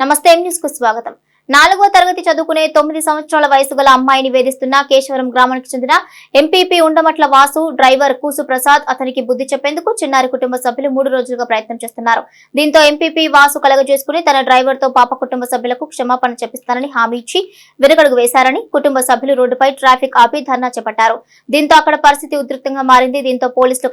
నమస్తే న్యూస్కు స్వాగతం. నాలుగో తరగతి చదువుకునే తొమ్మిది సంవత్సరాల వయసు గల అమ్మాయిని వేధిస్తున్న కేశవరం గ్రామానికి చెందిన ఎంపీపీ ఉండమట్ల వాసు డ్రైవర్ కూసు ప్రసాద్ అతనికి బుద్ధి చెప్పేందుకు చిన్నారి కుటుంబ సభ్యులు మూడు రోజులుగా ప్రయత్నం చేస్తున్నారు. దీంతో ఎంపీపీ వాసు కలగజేసుకుని తన డ్రైవర్తో పాప కుటుంబ సభ్యులకు క్షమాపణ చెప్పిస్తానని హామీ ఇచ్చి వెనుకడుగు వేశారని కుటుంబ సభ్యులు రోడ్డుపై ట్రాఫిక్ ఆపి ధర్నా చేపట్టారు. దీంతో అక్కడ పరిస్థితి ఉధృతంగా మారింది. దీంతో పోలీసులు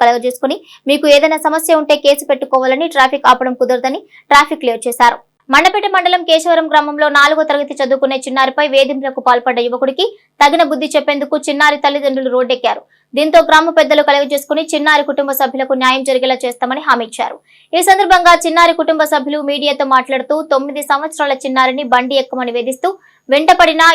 కలగజేసుకుని మీకు ఏదైనా సమస్య ఉంటే కేసు పెట్టుకోవాలని ట్రాఫిక్ ఆపడం కుదరదని ట్రాఫిక్ క్లియర్ చేశారు. మండపేట మండలం కేశవరం గ్రామంలో నాలుగో తరగతి చదువుకునే చిన్నారిపై వేధింపులకు పాల్పడ్డ యువకుడికి తగిన బుద్ధి చెప్పేందుకు చిన్నారి తల్లిదండ్రులు రోడ్డెక్కారు. దీంతో గ్రామ పెద్దలు కలుగజేసుకుని చిన్నారి కుటుంబ సభ్యులకు న్యాయం జరిగేలా చేస్తామని హామీ ఇచ్చారు. ఈ సందర్భంగా చిన్నారి కుటుంబ సభ్యులు మీడియాతో మాట్లాడుతూ తొమ్మిది సంవత్సరాల చిన్నారిని బండి ఎక్కమని వేధిస్తూ వెంటపడినా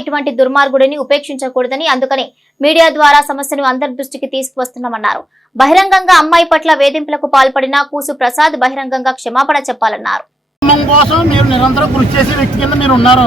ఇటువంటి దుర్మార్గుడిని ఉపేక్షించకూడదని అందుకని మీడియా ద్వారా సమస్యను అందరి దృష్టికి తీసుకువస్తున్నామన్నారు. బహిరంగంగా అమ్మాయి పట్ల వేధింపులకు పాల్పడిన కూసు ప్రసాద్ బహిరంగంగా క్షమాపణ చెప్పాలన్నారు. కుటుంబం కోసం మీరు నిరంతరం కృషి చేసే వ్యక్తి కింద మీరు ఉన్నారు.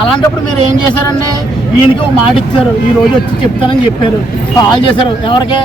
అలాంటప్పుడు మీరు ఏం చేశారండి ఈయనకి ఒక మాట ఇచ్చారు. ఈ రోజు వచ్చి చెప్తానని చెప్పారు. కాల్ చేశారు. ఎవరికే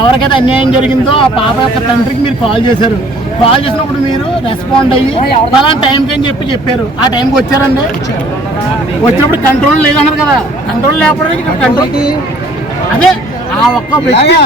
ఎవరికైతే అన్యాయం జరిగిందో ఆ పాప యొక్క తండ్రికి మీరు కాల్ చేశారు. కాల్ చేసినప్పుడు మీరు రెస్పాండ్ అయ్యి ఫలానా టైంకి అని చెప్పి చెప్పారు. ఆ టైంకి వచ్చారండి. వచ్చినప్పుడు కంట్రోల్ లేదన్నారు కదా. కంట్రోల్ లేకపోవడానికి ఇక్కడ కంట్రోల్ అదే ఆ ఒక్క వ్యక్తి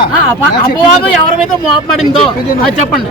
అపవాదం ఎవరి మోపబడిందో అది చెప్పండి.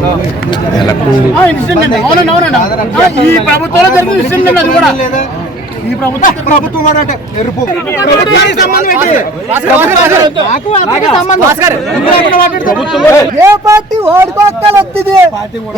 ఆ, ఈ ప్రభుత్వంలో జరిగిన అండి అది కూడా ఈ ప్రభుత్వం ప్రభుత్వం కూడా అంటే ఎరుపు. ఏ పార్టీ ఓడిపోక్కలొద్ది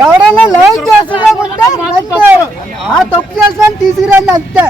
ఎవరైనా లైక్ చేస్తున్నా ఆ తప్పు చేసిన తీసుకురండి అంతే.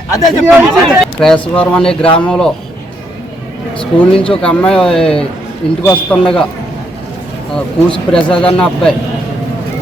కేశవరం అనే గ్రామంలో స్కూల్ నుంచి ఒక అమ్మాయి ఇంటికి వస్తుండగా కూసు ప్రసాద్ అన్న అబ్బాయి.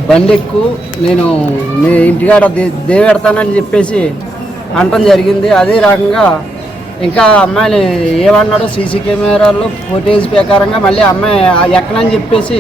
బండి ఎక్కు నేను నీ ఇంటికాడ దే- దేవెడతానని చెప్పేసి అనటం జరిగింది. అదే రకంగా ఇంకా అమ్మాయిని ఏమన్నాడో సీసీ కెమెరాల్లో ఫోటేజ్ ప్రకారంగా మళ్ళీ అమ్మాయి ఆ ఎక్కనని చెప్పేసి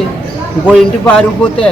ఇంకో ఇంటికి పారిపోతే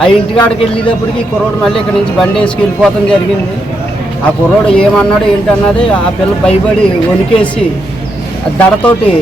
ఆ ఇంటికాడికి వెళ్ళేటప్పటికి ఈ కుర్రోడు మళ్ళీ ఇక్కడ నుంచి బండి వేసుకు వెళ్ళిపోవటం జరిగింది. ఆ కుర్రోడు ఏమన్నాడు ఏంటన్నది ఆ పిల్ల భయపడి వణికేసి ఆ దడతోటి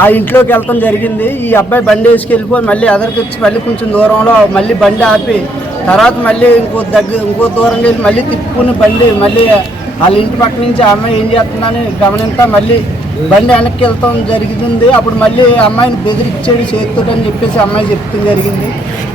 ఆ ఇంట్లోకి వెళ్ళటం జరిగింది. ఈ అబ్బాయి బండి వేసుకెళ్ళిపోయి మళ్ళీ ఎదరికి వచ్చి మళ్ళీ కొంచెం దూరంలో మళ్ళీ బండి ఆపి తర్వాత మళ్ళీ ఇంకో దగ్గర ఇంకో దూరం వెళ్ళి మళ్ళీ తిప్పుకుని బండి మళ్ళీ వాళ్ళ ఇంటి పక్క నుంచి ఆ అమ్మాయి ఏం చేస్తుందని గమనింతా మళ్ళీ బండి వెనక్కి వెళ్తాం జరిగింది. అప్పుడు మళ్ళీ అమ్మాయిని బెదిరించాడు చేతితో అని చెప్పేసి అమ్మాయి చెప్తాం జరిగింది.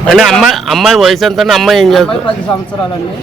అంటే అమ్మాయి అమ్మాయి వయసు ఎంత? అమ్మాయి ఏం చేస్తుంది పది సంవత్సరాలండి?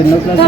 ఎన్నో క్లాస్?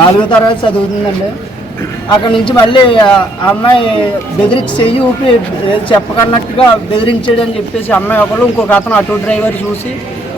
నాలుగో తరగతి చదువుతుందండి. అక్కడ నుంచి మళ్ళీ ఆ అమ్మాయి బెదిరించి చెయ్యి ఊపి ఏది చెప్పకన్నట్టుగా బెదిరించాడు అని చెప్పేసి అమ్మాయి ఒకళ్ళు ఇంకొక అతను ఆటో డ్రైవర్ చూసి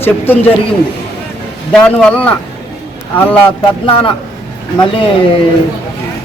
చెప్తూ జరిగింది. దానివలన వాళ్ళ పెద్దనాన్న మళ్ళీ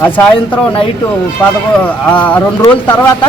ఆ సాయంత్రం నైట్ పదకొ ఆ రెండు రోజుల తర్వాత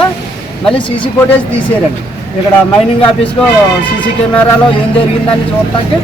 మళ్ళీ సీసీ ఫోటేజ్ తీసేరండి. ఇక్కడ మైనింగ్ ఆఫీస్లో సీసీ కెమెరాలో ఏం జరిగిందని చూడటానికి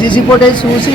సీసీ ఫోటేజ్ చూసి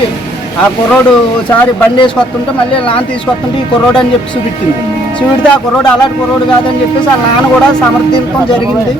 ఆ కుర్రోడు ఒకసారి బండి వేసుకొస్తుంటే మళ్ళీ నాన్న తీసుకొస్తుంటే ఈ కుర్రోడు అని చెప్పి చూపించింది చూపితే ఆ కుర్రోడు అలాంటి కుర్రోడు కాదని చెప్పేసి ఆ నాన్న కూడా సమర్థించడం జరిగింది.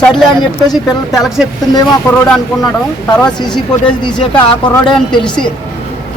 సర్లే అని చెప్పేసి పిల్ల తెలక చెప్తుందేమో ఆ కుర్రోడు అనుకున్నాడు. తర్వాత సీసీ ఫోటేజ్ తీసాక ఆ కుర్రోడే అని తెలిసి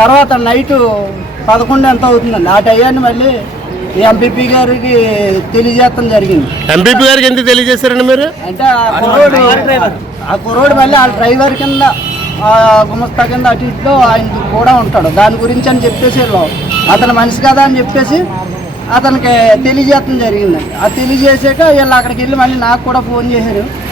తర్వాత నైట్ పదకొండు ఎంత అవుతుందండి. ఆ టయాన్ని మళ్ళీ ఎంపీపీ గారికి తెలియజేయడం జరిగింది. ఎంపీపీ గారికి ఎందుకు తెలియజేశారండి మీరు? అంటే ఆ కుర్రోడు ఆ కుర్రోడు మళ్ళీ ఆ డ్రైవర్ కింద గుమస్తా కింద అటు ఇటు ఆయన కూడా ఉంటాడు. దాని గురించి అని చెప్పేసి వీళ్ళు అతను మనిషి కదా అని చెప్పేసి అతనికి తెలియజేయడం జరిగిందండి ఆ తెలియజేసాక వీళ్ళు అక్కడికి వెళ్ళి మళ్ళీ నాకు కూడా ఫోన్ చేశారు.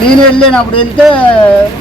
నేను వెళ్ళాను అప్పుడు వెళ్తే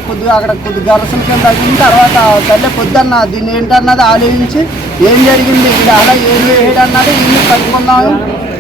కొద్దిగా అక్కడ కొద్ది గలసం కింద తర్వాత తల్లి పొద్దున్న దీన్ని ఏంటన్నది ఆలోచించి ఏం జరిగింది? ఇది అలా ఏం వేయడం అన్నది ఇల్లు కనుక్కుందాం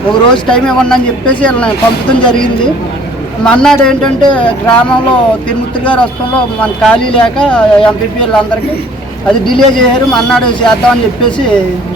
ఒక రోజు టైం ఇవ్వండి అని చెప్పేసి వీళ్ళని పంపడం జరిగింది. మన్నాడు ఏంటంటే గ్రామంలో తిరుమూర్తి గారు వస్తంలో మన ఖాళీ లేక ఎంపీపీ వాళ్ళందరికీ అది డిలే చేశారు మన్నాడు చేద్దామని చెప్పేసి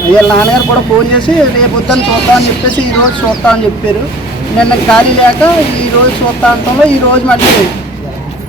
వీళ్ళ నాన్నగారు కూడా ఫోన్ చేసి రేపు వద్దని చూద్దామని చెప్పేసి ఈ రోజు చెప్పారు. నిన్న ఖాళీ లేక ఈ రోజు చూస్తా ఈ రోజు మళ్ళీ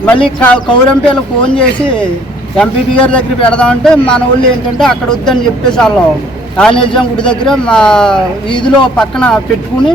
మళ్ళీ క- కౌరంపేలకు ఫోన్ చేసి ఎంపీపీ గారి దగ్గర పెడదామంటే మన వాళ్ళు ఏంటంటే అక్కడ వద్దని చెప్పేసి వాళ్ళు ఆంజనేయం గుడి దగ్గర మా వీధిలో పక్కన పెట్టుకుని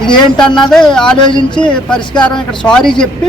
ఇది ఏంటన్నది ఆలోచించి పరిష్కారం ఇక్కడ సారీ చెప్పి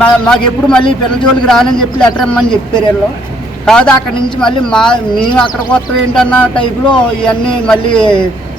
మా మాకు ఎప్పుడు మళ్ళీ పిల్లల జోలికి రానని చెప్పి లెటర్ ఇమ్మని చెప్పారు వీళ్ళు. కాదు అక్కడి నుంచి మళ్ళీ మా మేము అక్కడ కొత్త ఏంటన్న టైప్లో ఇవన్నీ మళ్ళీ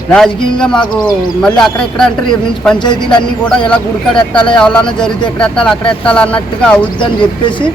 రాజకీయంగా మాకు మళ్ళీ అక్కడ ఇక్కడ అంటే రేపు నుంచి పంచాయతీలు అన్నీ కూడా ఇలా గుడికాడ ఎత్తాలి ఎవరన్నా జరిగితే ఇక్కడ ఎట్టాలి అక్కడ ఎత్తాలి అన్నట్టుగా అవుద్దని చెప్పేసి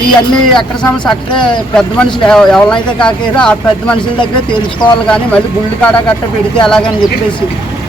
ఇవన్నీ ఎక్కడ సమస్య అక్కడే పెద్ద మనుషులు ఎవరైతే ఎవరినైతే కాకేరో ఆ పెద్ద మనుషుల దగ్గరే తెలుసుకోవాలి కానీ మళ్ళీ గుళ్ళు కాడ గట్ట పెడితే ఎలాగని చెప్పేసి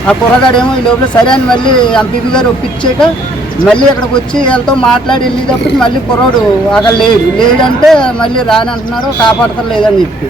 ఆ కుర్రగాడేమో ఈ లోపల సరే అని మళ్ళీ ఎంపీపీ గారు ఒప్పించాక మళ్ళీ అక్కడికి వచ్చి వీళ్ళతో మాట్లాడి వెళ్ళేటప్పటికి మళ్ళీ కుర్రాడు అక్కడ లేడు. లేడంటే మళ్ళీ రాని అంటున్నారు కాపాడతలేదని లేదని చెప్పి.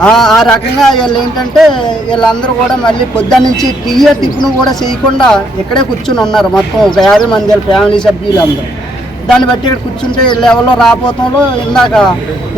ఆ- రకంగా వీళ్ళు ఏంటంటే వీళ్ళందరూ కూడా మళ్ళీ పొద్దున్న నుంచి టీఏ టిఫిన్ కూడా చేయకుండా ఇక్కడే కూర్చుని ఉన్నారు మొత్తం ఒక యాభై మంది ఫ్యామిలీ సభ్యులందరూ. దాన్ని బట్టి ఇక్కడ కూర్చుంటే లెవెల్లో రాపోతంలో ఇందాక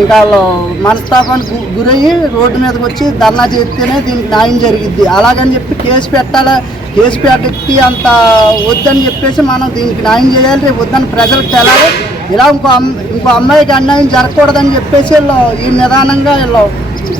ఇంకా వాళ్ళు మనస్తాపానికి గురయ్యి రోడ్డు మీదకి వచ్చి ధర్నా చేస్తేనే దీనికి న్యాయం జరిగిద్ది. అలాగని చెప్పి కేసు పెట్టాలా? కేసు పెట్టి అంత వద్దని చెప్పేసి మనం దీనికి న్యాయం చేయాలి. రేపు వద్దని ప్రజలకు తెలాలి. ఇలా ఇంకో ఇంకో అమ్మాయికి అన్యాయం జరగకూడదని చెప్పేసి వీళ్ళు ఈ నిదానంగా వీళ్ళు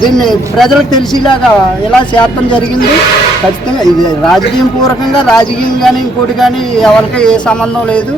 దీన్ని ప్రజలకు తెలిసేలాగా ఇలా చేరటం జరిగింది. ఖచ్చితంగా ఇది రాజకీయం పూర్వకంగా రాజకీయం కానీ ఇంకోటి కానీ ఎవరికి ఏ సంబంధం లేదు.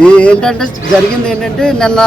ఏంటంటే జరిగింది ఏంటంటే నిన్న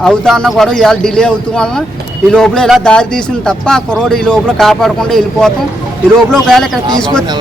అవుతా అన్న కూడా ఇవాళ డిలే అవుతూ వలన ఈ లోపల ఇలా దారి తీసింది తప్ప ఆ కుర్రోడు ఈ లోపల కాపాడకుండా వెళ్ళిపోతాం. ఈ లోపల ఒకవేళ ఇక్కడ తీసుకొచ్చి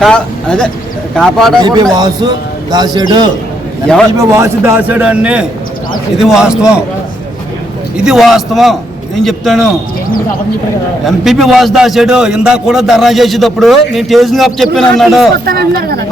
కా- అదే కాపాడ ఎంపీ వాసు దాసాడు. ఎంపీ వాసు దాసాడు అన్ని. ఇది వాస్తవం. ఇది వాస్తవం. నేను చెప్తాను? ఎంపీపీ వాసు దాసాడు ఇందాక కూడా ధర్నా చేసేటప్పుడు నేను టేషన్ అప్ చెప్పాను అన్నాడు.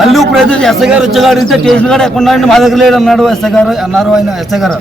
మళ్ళీ ఇప్పుడు ఏదో ఎస్ఐ గారు వచ్చి అడిగితే టేషన్ గారు ఎక్కడ మా దగ్గర లేడు అన్నాడు ఎస్ఐ గారు అన్నారు ఆయన ఎస్ఐ గారు.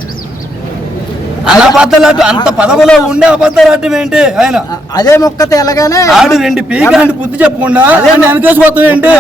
అలా అబద్ధాలు అంత పదవిలో ఉండే అబద్ధాలు ఆడటం ఏంటి ఆయన? అదే మొక్క తెలగానే ఆడు రెండు పీకాన్ని బుద్ధి చెప్పకుండా అదే వెనకేసిపోతాం ఏంటి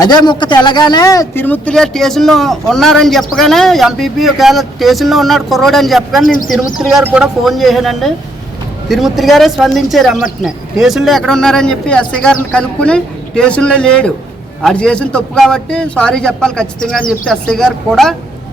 అదే ముక్క తెలగానే గారు స్టేషన్లో ఉన్నారని చెప్పగానే ఎంపీపీ ఒకవేళ స్టేషన్లో ఉన్నాడు కుర్రోడు అని చెప్పగానే నేను తిరుమూర్తి గారు కూడా ఫోన్ చేశానండి. తిరుమూర్తి గారే స్పందించారు అమ్మటనే స్టేషన్లో ఎక్కడ ఉన్నారని చెప్పి ఎస్ఐ గారిని కనుక్కుని స్టేషన్లో లేడు. ఆడు చేసిన తప్పు కాబట్టి సారీ చెప్పాలి ఖచ్చితంగా అని చెప్పి ఎస్ఐ గారు కూడా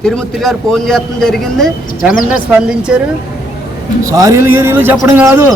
తిరుమూర్తి గారు ఫోన్ చేయడం జరిగింది. వెంటనే స్పందించారు. సారీలు గీరీలు చెప్పడం కాదు.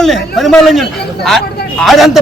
ఉరిదీశాలు పని మళ్ళీ ఆడంత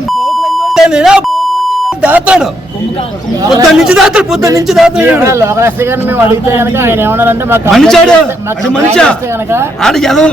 దాతాడు. పొద్దున్న నుంచి దాతాడు పొద్దున్న నుంచి దాతాడు మనిషాడు అది మనిషా ఆడ జనం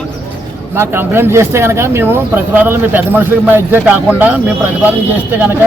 మా కంప్లైంట్ చేస్తే కనుక మేము ప్రతిపాదనలు మీ పెద్ద మనుషులకి మధ్య కాకుండా మేము ప్రతిపాదన చేస్తే కనుక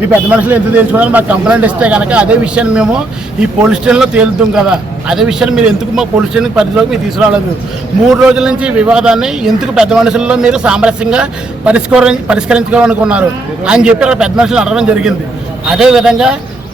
మీ పెద్ద మనుషులు ఎందుకు తెలుసుకోవాలి మాకు కంప్లైంట్ ఇస్తే కనుక అదే విషయాన్ని మేము ఈ పోలీస్ స్టేషన్లో తేలుతాం కదా. అదే విషయాన్ని మీరు ఎందుకు మా పోలీస్ స్టేషన్ పరిధిలోకి మీరు తీసుకురాలేదు? మూడు రోజుల నుంచి వివాదాన్ని ఎందుకు పెద్ద మనుషుల్లో మీరు సామరస్యంగా పరిష్కరి పరిష్కరించుకోవాలనుకున్నారు? అని చెప్పి అక్కడ పెద్ద మనుషులు అడగడం జరిగింది. అదేవిధంగా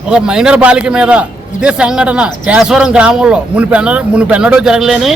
ఒక మైనర్ బాలిక మీద ఇదే సంఘటన కేశవరం గ్రామంలో మునిపెన్న మునిపెన్నడూ జరగలేని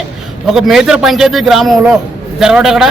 ఒక మేజర్ పంచాయతీ గ్రామంలో జరగడం ఇక్కడ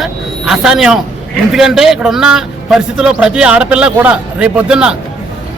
అసహనీయం ఎందుకంటే ఇక్కడ ఉన్న పరిస్థితిలో ప్రతి ఆడపిల్ల కూడా రేపొద్దున్న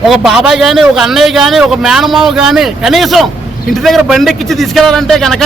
ఒక బాబాయ్ కానీ ఒక అన్నయ్య కానీ ఒక మేనమావ కానీ కనీసం ఇంటి దగ్గర బండెక్కించి తీసుకెళ్ళాలంటే కనుక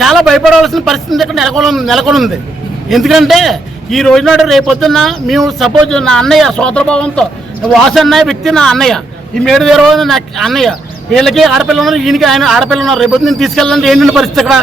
చాలా భయపడవలసిన పరిస్థితి ఇక్కడ నెలకొని నెలకొని ఉంది ఎందుకంటే ఈ రోజునాడు రేపొద్దున్న మేము సపోజ్ నా అన్నయ్య సోదరభావంతో వాసు అన్నయ్య వ్యక్తి నా అన్నయ్య. ఈ మేడు వేరే నా అన్నయ్య. వీళ్ళకి ఆడపిల్ల ఉన్నారు ఈయనకి ఆయన ఆడపిల్ల ఉన్నారు. రేపు నేను తీసుకెళ్ళాలంటే ఏంటంటే పరిస్థితి ఇక్కడ.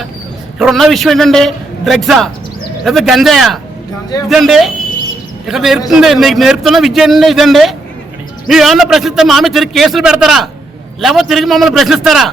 ఇక్కడ ఉన్న విషయం ఏంటంటే డ్రగ్సా లేదా గంజాయా. ఇదండి. ఇక్కడ నేర్పుతుంది నీకు నేర్పుతున్న విద్య ఏంటండి ఇదండి. మీరు ఏమన్నా ప్రశ్నిస్తే మా మీద తిరిగి కేసులు పెడతారా? లేకపోతే తిరిగి మమ్మల్ని ప్రశ్నిస్తారా?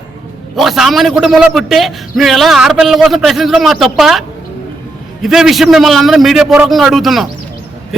ఒక సామాన్య కుటుంబంలో పుట్టి మేము ఎలా ఆడపిల్లల కోసం ప్రశ్నించడం మా తప్ప? ఇదే విషయం మిమ్మల్ని అందరం మీడియా పూర్వకంగా అడుగుతున్నాం.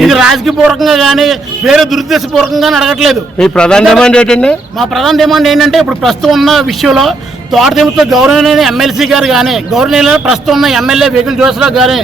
ఇది రాజకీయ పూర్వకంగా కానీ వేరే దురుద్దేశపూర్వకంగా అడగట్లేదు. మీ ప్రధాన డిమాండ్ ఏంటండి? మా ప్రధాన డిమాండ్ ఏంటంటే ఇప్పుడు ప్రస్తుతం ఉన్న విషయంలో తోటదేవుతో గౌరవనీయ ఎమ్మెల్సీ గారు కానీ గౌరవనీయ ప్రస్తుతం ఉన్న ఎమ్మెల్యే వేగుల జోసరావు గారి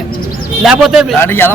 లేకపోతే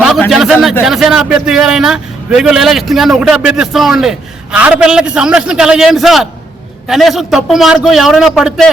మాకు జనసేన? జనసేన అభ్యర్థి గారైనా వేగుల లీలాకృష్ణ గారిని ఒకటే అభ్యర్థిస్తున్నామండి. ఆడపిల్లలకి సంరక్షణ కలగేయండి సార్. కనీసం తప్పు మార్గం ఎవరైనా పడితే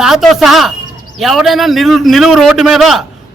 నాతో సహా ఎవరైనా నిలు నిలువు రోడ్డు మీద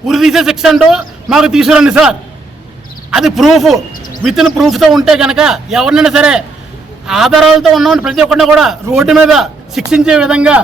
ఉరి తీసే శిక్ష అంటూ మాకు తీసుకురండి సార్. అది ప్రూఫ్ విత్ ఇన్ ప్రూఫ్తో ఉంటే కనుక ఎవరినైనా సరే ఆధారాలతో ఉన్న ప్రతి ఒక్కరిని కూడా రోడ్డు మీద శిక్షించే విధంగా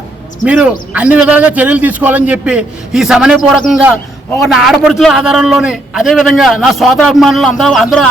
మీరు అన్ని విధాలుగా చర్యలు తీసుకోవాలని చెప్పి ఈ సమన్వయపూర్వకంగా ఒక నా ఆడపడుచుల ఆధారంలోనే అదేవిధంగా నా సోదర అభిమానులు అందరూ అందరూ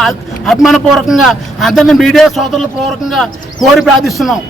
అభిమానపూర్వకంగా అందరిని మీడియా సోదరుల పూర్వకంగా కోరి ప్రార్థిస్తున్నాం.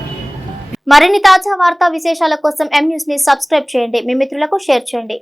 మరిన్ని తాజా వార్తా విశేషాల కోసం ఎం న్యూస్ని సబ్స్క్రైబ్ చేయండి. మీ మిత్రులకు షేర్ చేయండి.